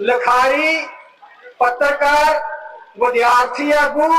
ਲਿਖਾਰੀ, ਪੱਤਰਕਾਰ, ਵਿਦਿਆਰਥੀ ਆਗੂ,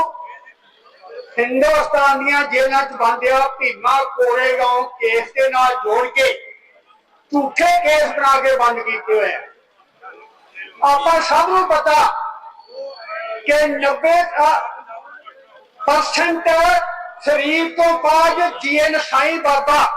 ਹਿੰਦੁਸਤਾਨ ਦੀਆਂ ਜੇਲ੍ਹਾਂ 'ਚ ਬੰਦਿਆ ਭੀਮਾ ਕੋਰੇਗਾਉਂ ਕੇਸ ਦੇ ਨਾਲ ਜੋੜ ਕੇ ਝੂਠੇ ਕੇਸ ਬਣਾ ਕੇ ਬੰਦ ਕੀਤੇ ਹੋਏ ਆਪਾਂ ਸਭ ਨੂੰ ਪਤਾ ਕਿ 90% ਸਰੀਰ ਤੋਂ ਬਾਅਦ ਜੀਐਨ ਸਾਈ ਬਾਬਾ,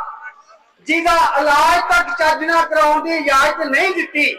ਜਿਹਦਾ ਇਲਾਜ ਤੱਕ ਚੱਜ ਨਾਲ ਕਰਾਉਣ ਦੀ ਇਜਾਜ਼ਤ ਨਹੀਂ ਦਿੱਤੀ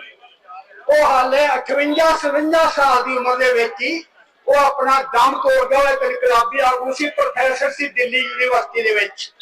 ਉਹ ਹਾਲੇ 58 57 ਸਾਲ ਦੀ ਉਮਰ ਦੇ ਵਿੱਚ ਹੀ ਉਹ ਆਪਣਾ ਦਮ ਤੋੜ ਗਿਆ ਉਹ ਇੱਕ ਇਨਕਲਾਬੀ ਆਗੂ ਸੀ ਪ੍ਰੋਫੈਸਰ ਸੀ ਦਿੱਲੀ ਯੂਨੀਵਰਸਿਟੀ ਦੇ ਵਿੱਚ।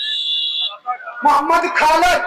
ਮੁਹੰਮਦ ਖਾਲਦ,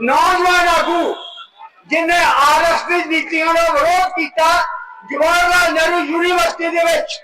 ਨੌਜਵਾਨ ਆਗੂ, ਜਿਨੇ ਆਰਐਸ ਦੀ ਨੀਤੀਆਂ ਦਾ ਵਿਰੋਧ ਕੀਤਾ, ਜਵਾਹਰ ਲਾਲ ਨਹਿਰੂ ਯੂਨੀਵਰਸਿਟੀ ਦੇ ਵਿੱਚ।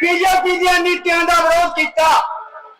ਬੀਜੇਪੀ ਦੀਆਂ ਨੀਤੀਆਂ ਦਾ ਵਿਰੋਧ ਕੀਤਾ,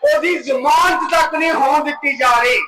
ਉਹਦੀ ਜ਼ਮਾਨਤ ਤੱਕ ਨਹੀਂ ਹੋਣ ਦਿੱਤੀ ਜਾ ਰਹੀ।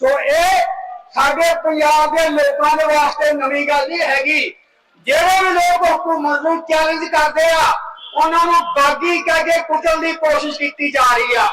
ਸੋ ਇਹ ਸਾਡੇ ਪੰਜਾਬ ਦੇ ਲੋਕਾਂ ਦੇ ਵਾਸਤੇ ਨਵੀਂ ਗੱਲ ਨਹੀਂ ਹੈਗੀ। ਜਿਹੜੇ ਵੀ ਲੋਕ ਹਕੂਮਤ ਨੂੰ ਚੈਲੰਜ ਕਰਦੇ ਆ, ਉਹਨਾਂ ਨੂੰ ਬਾਗੀ ਕਹਿ ਕੇ ਕੁਚਲਣ ਦੀ ਕੋਸ਼ਿਸ਼ ਕੀਤੀ ਜਾ ਰਹੀ ਆ।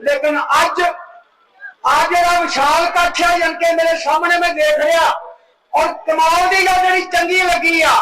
ਲੇਕਿਨ ਅੱਜ ਆ ਜਿਹੜਾ ਵਿਸ਼ਾਲ ਇਕੱਠ ਹੈ ਜਨ ਕੇ ਮੇਰੇ ਸਾਹਮਣੇ ਮੈਂ ਦੇਖ ਰਿਹਾ, ਔਰ ਕਮਾਲ ਦੀ ਗੱਲ ਜਿਹੜੀ ਚੰਗੀ ਲੱਗੀ ਆ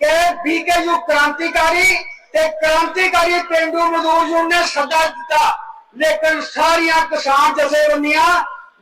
ਕਿ ਬੀਕੇਯੂ ਕ੍ਰਾਂਤੀਕਾਰੀ ਤੇ ਕ੍ਰਾਂਤੀਕਾਰੀ ਪਿੰਡੂ ਮਜ਼ਦੂਰ ਯੂਨੀਅਨ ਨੇ ਸੱਦਾ ਦਿੱਤਾ। ਲੇਕਿਨ ਸਾਰੀਆਂ ਕਿਸਾਨ ਜਥੇਬੰਦੀਆਂ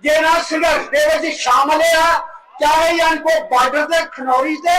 ਜਿਹਨਾਂ ਸੰਘਰਸ਼ ਦੇ ਵਿੱਚ ਸ਼ਾਮਲ ਆ ਚਾਹੇ ਜਾਂ ਕੋ ਬਾਰਡਰ ਤੇ, ਖਨੌਰੀ ਤੇ,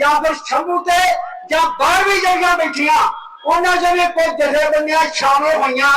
ਜਾਂ ਫਿਰ ਸ਼ੰਭੂ ਤੇ, ਜਾਂ ਬਾਹਰ ਵੀ ਜਗ੍ਹਾ ਬੈਠੀਆਂ, ਉਹਨਾਂ ਜਿਵੇਂ ਕੋਈ ਜਥੇਬੰਦੀਆਂ ਸ਼ਾਮਲ ਹੋਈਆਂ,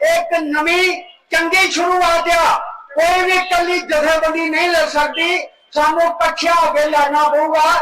ਇੱਕ ਨਵੀਂ ਚੰਗੀ ਸ਼ੁਰੂਆਤ ਆ। ਕੋਈ ਵੀ ਕੱਲੀ ਜਥੇਬੰਦੀ ਨਹੀਂ ਲੈ ਸਕਦੀ, ਸਾਨੂੰ ਇਕੱਠਿਆਂ ਹੋ ਕੇ ਲੜਨਾ ਪਊਗਾ,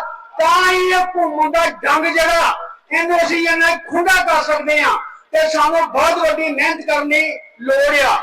ਤਾਂ ਹੀ ਇਹ ਘੁੰਮਣ ਦਾ ਡੰਗ ਜਿਹੜਾ, ਇਹਨੂੰ ਅਸੀਂ ਇਹਨਾਂ ਖੁੰਡਾ ਕਰ ਸਕਦੇ ਆ ਤੇ ਸਾਨੂੰ ਬਹੁਤ ਵੱਡੀ ਮਿਹਨਤ ਕਰਨੀ ਲੋੜ ਆ।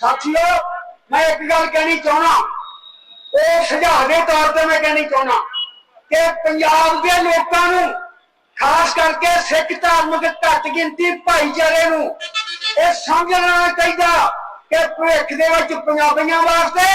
ਸਾਥੀਓ ਮੈਂ ਇੱਕ ਗੱਲ ਕਹਿਣੀ ਚਾਹਣਾ ਉਹ ਸੁਝਾਅ ਦੇ ਤੌਰ ਤੇ ਮੈਂ ਕਹਿਣੀ ਚਾਹਣਾ ਕਿ ਪੰਜਾਬ ਦੇ ਲੋਕਾਂ ਨੂੰ, ਖਾਸ ਕਰਕੇ ਸਿੱਖ ਧਾਰਮਿਕ ਘੱਟ ਗਿਣਤੀ ਭਾਈਚਾਰੇ ਨੂੰ, ਇਹ ਸਮਝਣਾ ਚਾਹੀਦਾ ਕਿ ਭਵਿੱਖ ਦੇ ਵਿੱਚ ਪੰਜਾਬੀਆਂ ਵਾਸਤੇ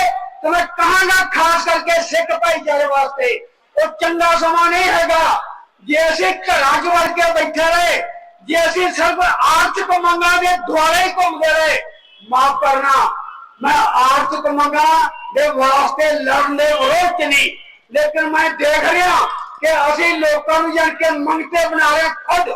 ਤੇ ਮੈਂ ਕਹਾਂਗਾ ਖਾਸ ਕਰਕੇ ਸਿੱਖ ਭਾਈਚਾਰੇ ਵਾਸਤੇ, ਉਹ ਚੰਗਾ ਸਮਾਂ ਨਹੀਂ ਹੈਗਾ। ਜੇ ਅਸੀਂ ਘਰਾਂ 'ਚ ਵੜ ਕੇ ਬੈਠੇ ਰਹੇ, ਜੇ ਅਸੀਂ ਸਿਰਫ ਆਰਥਿਕ ਮੰਗਾਂ ਦੇ ਦੁਆਲੇ ਘੁੰਮਦੇ ਰਹੇ, ਮਾਫ ਕਰਨਾ। ਮੈਂ ਆਰਥਿਕ ਮੰਗਾਂ ਦੇ ਵਾਸਤੇ ਲੜਨ ਦੇ ਵਿਰੋਧ ਨਹੀਂ। ਲੇਕਿਨ ਮੈਂ ਦੇਖ ਰਿਹਾ ਕਿ ਅਸੀਂ ਲੋਕਾਂ ਨੂੰ ਜਾਣ ਕੇ ਮੰਗਤੇ ਬਣਾ ਰਹੇ ਖੁਦ।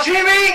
ਅਸੀਂ ਵੀ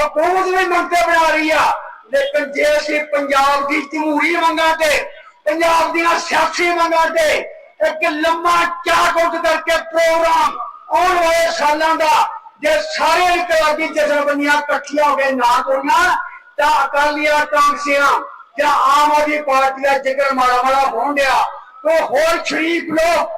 ਹਕੂਮਤ ਵੀ ਮੰਗਤੇ ਬਣਾ ਰਹੀ ਆ। ਲੇਕਿਨ ਜੇ ਅਸੀਂ ਪੰਜਾਬ ਦੀ ਜਮਹੂਰੀ ਮੰਗਾਂ ਤੇ, ਪੰਜਾਬ ਦੀਆਂ ਸਿਆਸੀ ਮੰਗਾਂ ਤੇ ਇੱਕ ਲੰਮਾ ਚਾਕੁੱਟ ਕਰਕੇ ਪ੍ਰੋਗਰਾਮ ਆਉਣ ਵਾਲੇ ਸਾਲਾਂ ਦਾ, ਜੇ ਸਾਰੇ ਇਨਕਲਾਬੀ ਜਥੇਬੰਦੀਆਂ ਇਕੱਠੀਆਂ ਹੋ ਕੇ ਨਾ ਤੋੜਨਾ ਤਾਂ ਅਕਾਲੀਆਂ ਕਾਂਗਸੀਆਂ ਜਾਂ ਆਮ ਆਦਮੀ ਪਾਰਟੀ ਦਾ ਜਿਕਰ ਮਾੜਾ ਮਾੜਾ ਹੋਣ ਡਿਆ, ਤੇ ਹੋਰ ਸ਼ਰੀਫ ਲੋਕ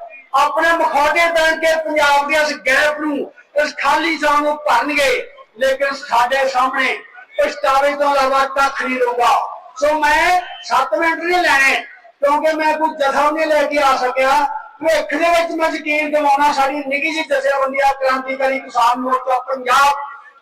ਆਪਣੇ ਮੁਖਾਡੇ ਬਣ ਕੇ ਪੰਜਾਬ ਦੇ ਇਸ ਗੈਪ ਨੂੰ, ਇਸ ਖਾਲੀ ਥਾਂ ਨੂੰ ਭਰਨਗੇ। ਲੇਕਿਨ ਸਾਡੇ ਸਾਹਮਣੇ ਪਛਤਾਵੇ ਤੋਂ ਇਲਾਵਾ ਕੱਖ ਨਹੀਂ ਰਹੂਗਾ। ਸੋ ਮੈਂ 7 ਮਿੰਟ ਨਹੀਂ ਲੈਣੇ, ਕਿਉਂਕਿ ਮੈਂ ਕੋਈ ਜਥਾ ਨਹੀਂ ਲੈ ਕੇ ਆ ਸਕਿਆ। ਭਵਿੱਖ ਦੇ ਵਿੱਚ ਮੈਂ ਯਕੀਨ ਦਿਵਾਉਣਾ, ਸਾਡੀ ਨਿੱਘੀ ਜਿਹੀ ਜਥੇਬੰਦੀਆਂ ਕ੍ਰਾਂਤੀਕਾਰੀ ਕਿਸਾਨ ਮੋਰਚਾ ਪੰਜਾਬ,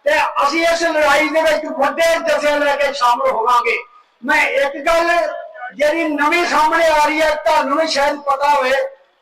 ਤੇ ਅਸੀਂ ਇਸ ਲੜਾਈ ਦੇ ਵਿੱਚ ਵੱਡੇ ਜਥੇ ਲੈ ਕੇ ਸ਼ਾਮਲ ਹੋਵਾਂਗੇ। ਮੈਂ ਇੱਕ ਗੱਲ ਜਿਹੜੀ ਨਵੀਂ ਸਾਹਮਣੇ ਆ ਰਹੀ ਹੈ, ਤੁਹਾਨੂੰ ਵੀ ਸ਼ਾਇਦ ਪਤਾ ਹੋਵੇ,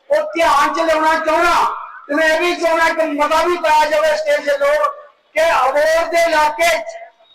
ਉਹ ਧਿਆਨ ਚ ਲਿਆਉਣਾ ਚਾਹਣਾ ਤੇ ਮੈਂ ਇਹ ਵੀ ਚਾਹਣਾ ਕਿ ਮਤਾ ਵੀ ਪਾਇਆ ਜਾਵੇ ਸਟੇਜ ਦੇ ਲੋਕ, ਕਿ ਅਬੋਰ ਦੇ ਇਲਾਕੇ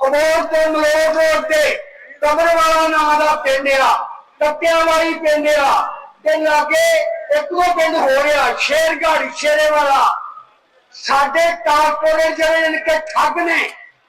ਅਬੋਰ ਤੇ ਮਲੋਟ ਰੋਡ ਤੇ ਕਬਰਵਾਲਾ ਨਾਂ ਦਾ ਪਿੰਡ ਆ ਟੱਕਿਆਂ ਵਾਲੀ ਪਿੰਡ ਆ। ਤੇ ਲਾਗੇ ਇੱਕ ਦੋ ਪਿੰਡ ਹੋ ਰਿਹਾ, ਸ਼ੇਰਗੜ੍ਹ ਸ਼ੇਰੇ ਵਾਲਾ ਸਾਡੇ ਕਾਰਪੋਰੇਟ ਜਿਹੜੇ ਇਨਕੇ ਠੱਗ ਨੇ।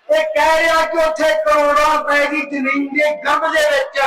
ਇਹ ਕਹਿ ਰਿਹਾ ਕਿ ਉੱਥੇ ਕਰੋੜਾਂ ਰੁਪਏ ਦੀ ਜ਼ਮੀਨ ਦੇ ਗਰਭ ਦੇ ਵਿੱਚ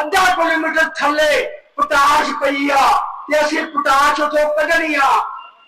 ਅੱਧਾ ਕਿਲੋਮੀਟਰ ਥੱਲੇ ਪੋਟਾਸ਼ ਪਈ ਆ ਤੇ ਅਸੀਂ ਪੋਟਾਸ਼ ਉਥੋਂ ਕੱਢਣੀ ਆ।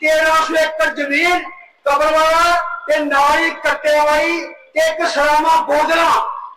1300 ਏਕੜ ਜ਼ਮੀਨ, ਕਬਰਵਾਲਾ ਤੇ ਨਾਲ ਹੀ ਕੱਟੇਵਾਈ ਤੇ ਇੱਕ ਸਰਾਮਾ ਬੋਦਲਾ,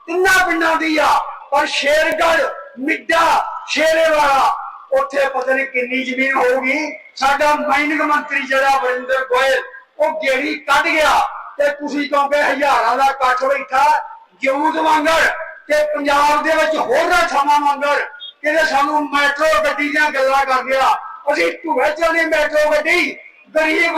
ਤਿੰਨਾਂ ਪਿੰਡਾਂ ਦੀ ਆ। ਪਰ ਸ਼ੇਰਗੜ ਮਿੱਡਾ, ਸ਼ੇਰੇਵਾਲਾ, ਉੱਥੇ ਪਤਾ ਨਹੀਂ ਕਿੰਨੀ ਜ਼ਮੀਨ ਹੋਊਗੀ। ਸਾਡਾ ਮਾਈਨਿੰਗ ਮੰਤਰੀ ਜਿਹੜਾ ਵਰਿੰਦਰ ਗੋਇਲ, ਉਹ ਗੇੜੀ ਕੱਢ ਗਿਆ। ਤੇ ਤੁਸੀਂ ਕਹੋਗੇ ਹਜ਼ਾਰਾਂ ਦਾ ਇਕੱਠ ਬੈਠਾ, ਜਿਉਂ ਦਵਾਂਗਰ ਤੇ ਪੰਜਾਬ ਦੇ ਵਿੱਚ ਹੋਰ ਨਾ ਥਾਵਾਂ ਵਾਂਗਣ ਕਿਤੇ ਸਾਨੂੰ ਮੈਟਰੋ ਗੱਡੀ ਦੀਆਂ ਗੱਲਾਂ ਕਰ ਗਿਆ ਅਸੀਂ ਧੂਏ ਚਲਦੀ ਮੈਟਰੋ ਗੱਡੀ, ਗਰੀਬ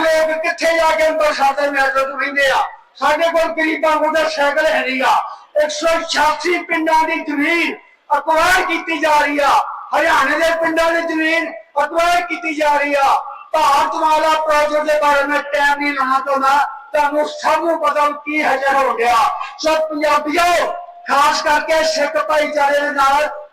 ਲੋਕ ਕਿੱਥੇ ਜਾ ਕੇ ਅੰਮ੍ਰਿਤਸਰ ਦੇ ਮੈਟਰੋ ਤੋਂ ਰਹਿੰਦੇ ਆ? ਸਾਡੇ ਕੋਲ ਗਰੀਬਾਂ ਕੋਲ ਤਾਂ ਸਾਈਕਲ ਹੈ ਨਹੀਂਗਾ 186 ਪਿੰਡਾਂ ਦੀ ਜ਼ਮੀਨ ਅਕਵਾਇਰ ਕੀਤੀ ਜਾ ਰਹੀ ਆ। ਹਰਿਆਣੇ ਦੇ ਪਿੰਡਾਂ ਦੀ ਜ਼ਮੀਨ ਅਕਵਾਇਰ ਕੀਤੀ ਜਾ ਰਹੀ ਆ। ਭਾਰਤ ਵਾਲਾ ਪ੍ਰੋਜੈਕਟ ਦੇ ਬਾਰੇ ਮੈਂ ਟਾਈਮ ਨਹੀਂ ਲਾਉਣਾ ਚਾਹੁੰਦਾ। ਤੁਹਾਨੂੰ ਸਭ ਨੂੰ ਪਤਾ ਕੀ ਹਜਰ ਹੋ ਗਿਆ। ਸੋ ਪੰਜਾਬੀਓ, ਖਾਸ ਕਰਕੇ ਸਿੱਖ ਭਾਈਚਾਰੇ ਦੇ ਨਾਲ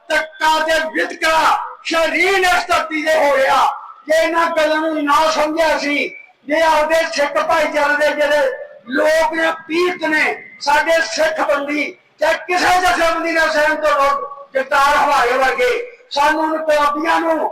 ਤੱਕਾ ਤੇ ਵਿਦਕਾ ਸ਼ਰੀਰ ਇਸ ਧਰਤੀ ਦੇ ਹੋ ਜੇ ਇਹਨਾਂ ਗੱਲਾਂ ਨੂੰ ਨਾ ਸਮਝਿਆ ਸੀ, ਜੇ ਆਪਦੇ ਸਿੱਖ ਭਾਈਚਾਰੇ ਦੇ ਜਿਹੜੇ ਲੋਕ ਨੇ, ਪੀੜਤ ਨੇ, ਸਾਡੇ ਸਿੱਖ ਬੰਦੀ ਚਾਹੇ ਕਿਸੇ ਜਥੇਬੰਦੀ ਨਾਲ ਸਹਿਮਤ ਤੋਂ ਲੋਕ ਜਗਤਾਰ ਹਵਾਰੇ ਵਰਗੇ, ਸਾਨੂੰ ਇਨਕਲਾਬੀਆਂ ਨੂੰ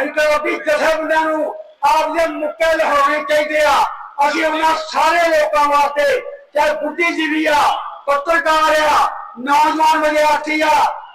ਇਨਕਲਾਬੀ ਜਥੇਬੰਦੀਆਂ ਨੂੰ ਆਪਦੇ ਮੁੱਕੇ ਲਹਾਉਣੇ ਚਾਹੀਦੇ ਆ। ਅਸੀਂ ਉਹਨਾਂ ਸਾਰੇ ਲੋਕਾਂ ਵਾਸਤੇ, ਚਾਹੇ ਬੁੱਧੀਜੀਵੀ ਆ, ਪੱਤਰਕਾਰ ਆ, ਨੌਜਵਾਨ ਵਿਦਿਆਰਥੀ ਆ,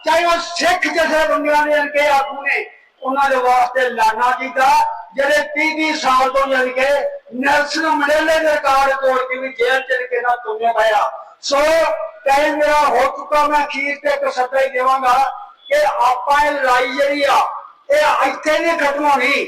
ਚਾਹੇ ਉਹ ਸਿੱਖ ਜਥੇਬੰਦੀਆਂ ਦੇ ਅਨਕੇ ਆਗੂ ਨੇ, ਉਹਨਾਂ ਦੇ ਵਾਸਤੇ ਲਾਣਾ ਕੀਤਾ ਜਿਹੜੇ 30 ਸਾਲ ਤੋਂ ਜਾਣੀ ਕਿ ਨੈਲਸਨ ਮੰਡੇਲੇ ਦੇ ਰਿਕਾਰਡ ਤੋੜ ਕੇ ਵੀ ਜੇਲ੍ਹ ਚ ਕੇ ਨਾ ਤੁਮੇ ਪਾਇਆ ਸੋ ਟਾਈਮ ਮੇਰਾ ਹੋ ਚੁੱਕਾ, ਮੈਂ ਅਖੀਰ ਤੇ ਇੱਕ ਸੱਦਾ ਹੀ ਦੇਵਾਂਗਾ ਕਿ ਆਪਾਂ ਇਹ ਲੜਾਈ ਜਿਹੜੀ ਆ, ਇਹ ਇੱਥੇ ਨਹੀਂ ਖਤਮ ਹੋਣੀ।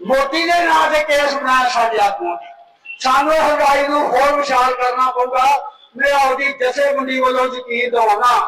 ਮੋਦੀ ਦੇ ਨਾਂ ਤੇ ਕੇਸ ਬਣਾਇਆ ਸਾਡੇ ਆਗੂਆਂ ਨੇ ਸਾਨੂੰ ਇਹ ਲੜਾਈ ਨੂੰ ਹੋਰ ਵਿਸ਼ਾਲ ਕਰਨਾ ਪਊਗਾ। ਮੈਂ ਆਪਦੀ ਜਥੇਬੰਦੀ ਵੱਲੋਂ ਯਕੀਨ ਦਵਾਉਣਾ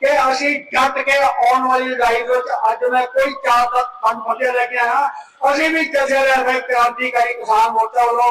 ਕਿ ਅਸੀਂ ਡਟ ਕੇ ਆਉਣ ਵਾਲੀ ਲੜਾਈ ਵਿੱਚ ਅੱਜ ਮੈਂ ਕੋਈ ਚਾਰ ਦਾ ਕੰਮ ਫੜਿਆ ਲੈ ਕੇ ਆਇਆ। ਅਸੀਂ ਵੀ ਜਥੇਦਾਰ ਕ੍ਰਾਂਤੀਕਾਰੀ ਕਿਸਾਨ ਮੋਰਚਾ ਵੱਲੋਂ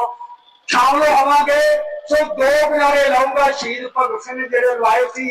ਸ਼ਾਮਲ ਹੋਵਾਂਗੇ। ਸੋ ਦੋ ਕਿਨਾਰੇ ਲਾਉਂਗਾ ਸ਼ਹੀਦ ਭਗਤ ਸਿੰਘ ਨੇ ਜਿਹੜੇ ਲਾਏ ਸੀ।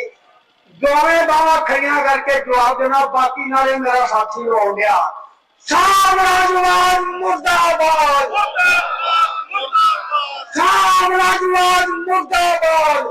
ਦੋਵੇਂ ਬਾਹਾਂ ਖੜੀਆਂ ਕਰਕੇ ਜਵਾਬ ਦੇਣਾ। ਬਾਕੀ ਨਾਲੇ ਮੇਰਾ ਸਾਥੀ ਰੋਣ ਗਿਆ সাম্রাজবাদ মুর্দাবাদ। সাম্রাজবাদ মুর্দাবাদ।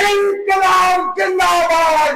ইনকলাব জিন্দাবাদ।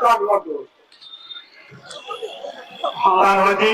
ধন্যবাদ আর হাজি